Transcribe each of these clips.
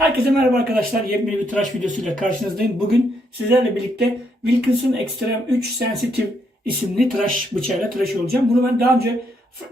Herkese merhaba arkadaşlar. Yepyeni bir tıraş videosuyla karşınızdayım. Bugün sizlerle birlikte Wilkinson Extreme 3 Sensitive isimli tıraş bıçağıyla tıraş olacağım. Bunu ben daha önce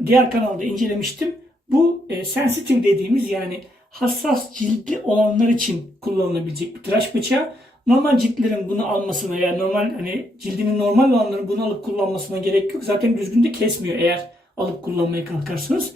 diğer kanalda incelemiştim. Bu e, sensitive dediğimiz yani hassas ciltli olanlar için kullanılabilecek bir tıraş bıçağı. Normal ciltlerin bunu almasına veya normal hani cildinin normal olanların bunu alıp kullanmasına gerek yok. Zaten düzgün de kesmiyor eğer alıp kullanmaya kalkarsanız.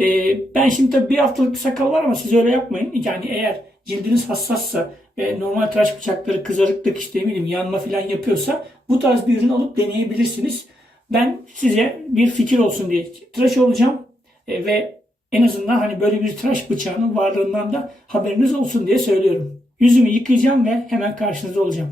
Ee, ben şimdi tabii bir haftalık bir sakal var ama siz öyle yapmayın. Yani eğer cildiniz hassassa ve normal tıraş bıçakları kızarıklık işte bileyim yanma falan yapıyorsa bu tarz bir ürün alıp deneyebilirsiniz. Ben size bir fikir olsun diye tıraş olacağım Ee, ve en azından hani böyle bir tıraş bıçağının varlığından da haberiniz olsun diye söylüyorum. Yüzümü yıkayacağım ve hemen karşınızda olacağım.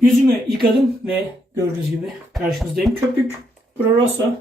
Yüzümü yıkadım ve gördüğünüz gibi karşınızdayım. Köpük, Pro Rosso,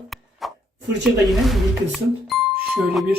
fırça da yine Wilkinson. Şöyle bir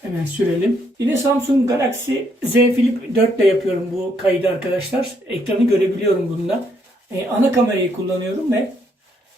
hemen sürelim. Yine Samsung Galaxy Z Flip 4 ile yapıyorum bu kaydı arkadaşlar. Ekranı görebiliyorum bunda. Ee, ana kamerayı kullanıyorum ve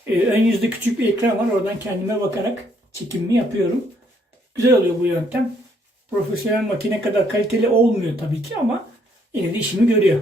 e, ön yüzde küçük bir ekran var. Oradan kendime bakarak çekimimi yapıyorum. Güzel oluyor bu yöntem. Profesyonel makine kadar kaliteli olmuyor tabii ki ama yine de işimi görüyor.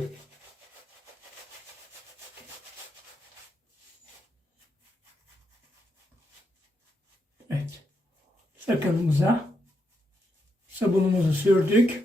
Evet. Sakalımıza sabunumuzu sürdük.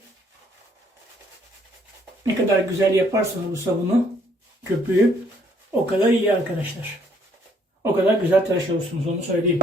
Ne kadar güzel yaparsanız bu sabunu, köpüğü o kadar iyi arkadaşlar. O kadar güzel tıraş olursunuz onu söyleyeyim.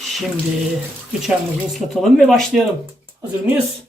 Şimdi bıçağımızı ıslatalım ve başlayalım. Hazır mıyız?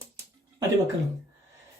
Hadi bakalım.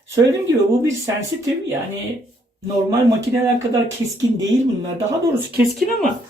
Söylediğim gibi bu bir sensitif yani normal makineler kadar keskin değil bunlar. Daha doğrusu keskin ama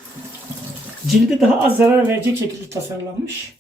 cilde daha az zarar verecek şekilde tasarlanmış.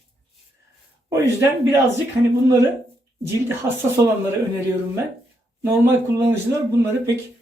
O yüzden birazcık hani bunları cildi hassas olanlara öneriyorum ben. Normal kullanıcılar bunları pek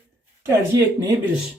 tercih etmeyebilir.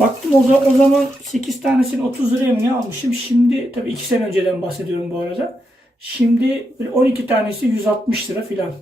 Baktım o zaman, o zaman 8 tanesini 30 liraya mı ne almışım? Şimdi tabii 2 sene önceden bahsediyorum bu arada. Şimdi böyle 12 tanesi 160 lira filan.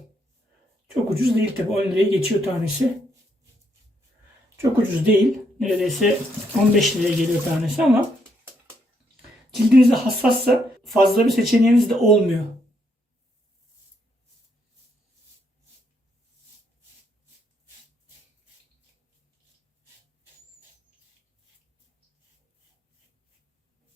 Çok ucuz değil tabii 10 liraya geçiyor tanesi. Çok ucuz değil. Neredeyse 15 liraya geliyor tanesi ama cildiniz de hassassa fazla bir seçeneğiniz de olmuyor.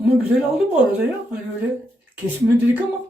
Ama güzel aldı bu arada ya. Hani öyle kesmiyor dedik ama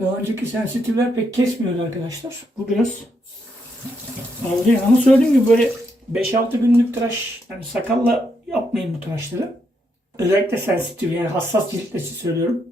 daha önceki sensitifler pek kesmiyordu arkadaşlar. Bu biraz aldı. Ama söylediğim gibi böyle 5-6 günlük tıraş yani sakalla yapmayın bu tıraşları. Özellikle sensitif yani hassas ciltle için söylüyorum.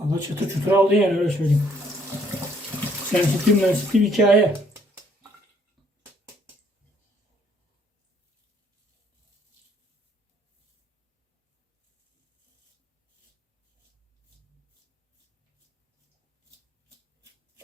Allah çatır çutur aldı yani öyle söyleyeyim. Sensitif mensitif hikaye.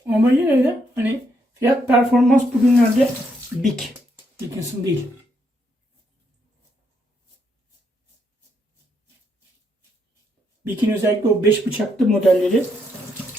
Ama yine de hani fiyat performans bugünlerde big. Dickinson değil. Big'in özellikle o 5 bıçaklı modelleri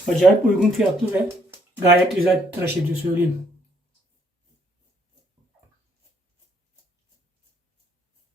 acayip uygun fiyatlı ve gayet güzel tıraş ediyor söyleyeyim.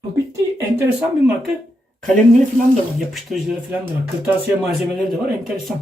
Bu bitti. Enteresan bir marka. Kalemleri falan da var. Yapıştırıcıları falan da var. Kırtasiye malzemeleri de var. Enteresan.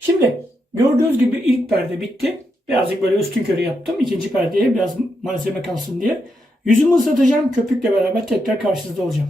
Şimdi gördüğünüz gibi ilk perde bitti. Birazcık böyle üstün körü yaptım. İkinci perdeye biraz malzeme kalsın diye. Yüzümü ıslatacağım. Köpükle beraber tekrar karşınızda olacağım.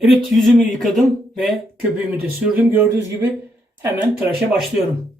Evet yüzümü yıkadım ve köpüğümü de sürdüm. Gördüğünüz gibi hemen tıraşa başlıyorum.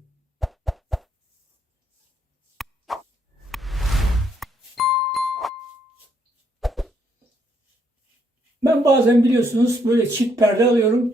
Ben bazen biliyorsunuz böyle çift perde alıyorum.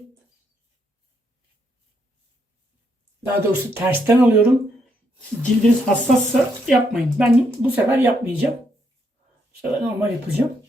Daha doğrusu tersten alıyorum. Cildiniz hassassa yapmayın. Ben bu sefer yapmayacağım. Bu sefer normal yapacağım.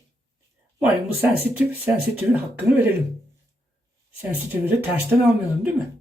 Malum bu sensitif, sensitifin hakkını verelim. Sensitifi de tersten almayalım değil mi?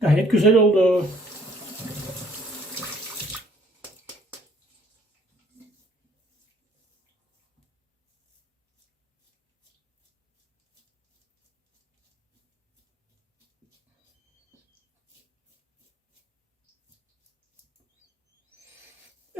Gayet güzel oldu.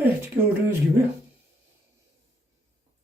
Evet gördüğünüz gibi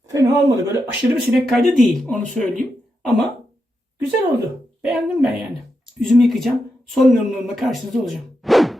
fena olmadı. Böyle aşırı bir sinek kaydı değil onu söyleyeyim. Ama güzel oldu. Beğendim ben yani. Yüzümü yıkayacağım. Son yorumlarımla karşınızda olacağım.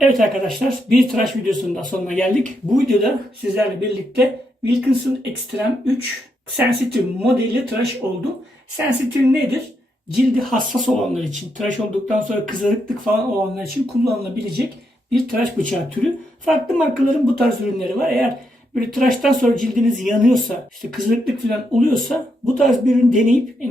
Evet arkadaşlar bir tıraş videosunun da sonuna geldik. Bu videoda sizlerle birlikte Wilkinson Extreme 3 Sensitive modeli tıraş oldu. Sensitive nedir? Cildi hassas olanlar için, tıraş olduktan sonra kızarıklık falan olanlar için kullanılabilecek bir tıraş bıçağı türü. Farklı markaların bu tarz ürünleri var. Eğer böyle tıraştan sonra cildiniz yanıyorsa, işte kızarıklık falan oluyorsa bu tarz bir ürün deneyip en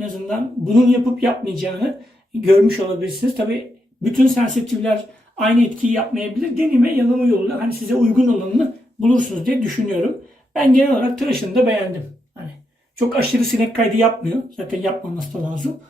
azından bunun yapıp yapmayacağını görmüş olabilirsiniz. Tabi bütün sensitifler aynı etkiyi yapmayabilir. Deneme yanılma yoluyla hani size uygun olanını bulursunuz diye düşünüyorum. Ben genel olarak tıraşını da beğendim. Hani çok aşırı sinek kaydı yapmıyor. Zaten yapmaması da lazım.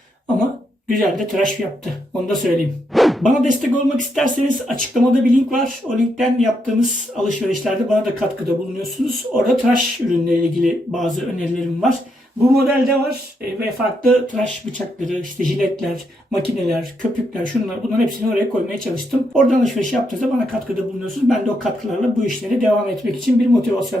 Ama güzel de tıraş yaptı. Onu da söyleyeyim. Bana destek olmak isterseniz açıklamada bir link var. O linkten yaptığımız alışverişlerde bana da katkıda bulunuyorsunuz. Orada tıraş ürünleriyle ilgili bazı önerilerim var. Bu modelde var e, ve farklı tıraş bıçakları, işte jiletler, makineler, köpükler, şunlar bunların hepsini oraya koymaya çalıştım. Oradan alışveriş yaptığınızda bana katkıda bulunuyorsunuz. Ben de o katkılarla bu işleri devam etmek için bir motivasyon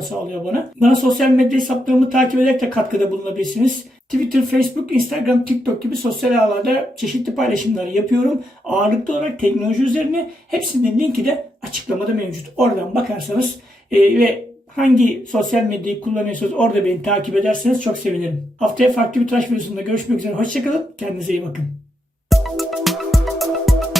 sağlıyor bana. Bana sosyal medya hesaplarımı takip ederek de katkıda bulunabilirsiniz. Twitter, Facebook, Instagram, TikTok gibi sosyal ağlarda çeşitli paylaşımlar yapıyorum. Ağırlıklı olarak teknoloji üzerine hepsinin linki de açıklamada mevcut. Oradan bakarsanız e, ve hangi sosyal medyayı kullanıyorsanız orada beni takip ederseniz çok sevinirim. Haftaya farklı bir tıraş videosunda görüşmek üzere. Hoşçakalın. Kendinize iyi bakın.